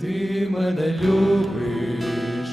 Ти мене любиш,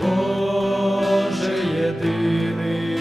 Боже єдиний,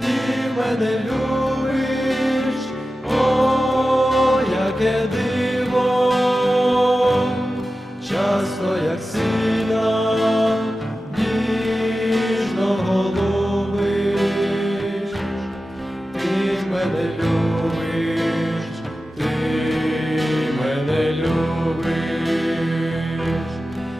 ти мене любиш,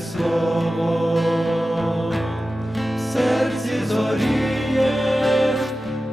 слово, серці зоріє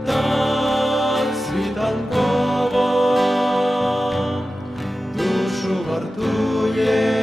так світанково, душу вартує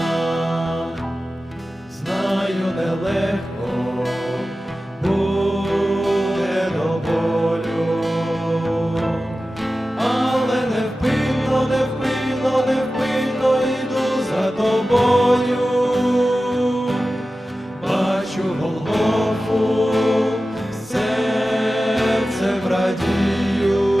врадію,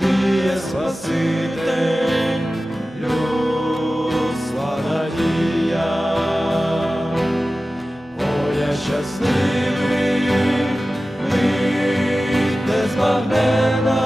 ти є Спаситель, людства надія. О, я щасливий, мить незбагнена,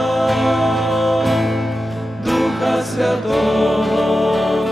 Духа Святого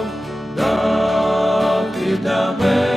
дав ти для мене,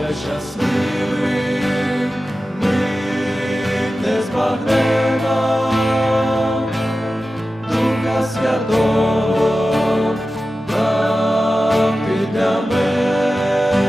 я щасливий, мить незбагнена, Духа Святого дав ти мене,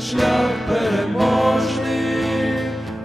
шлях переможний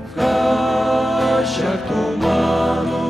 в хащах туману.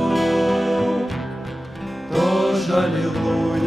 Тож алілуя,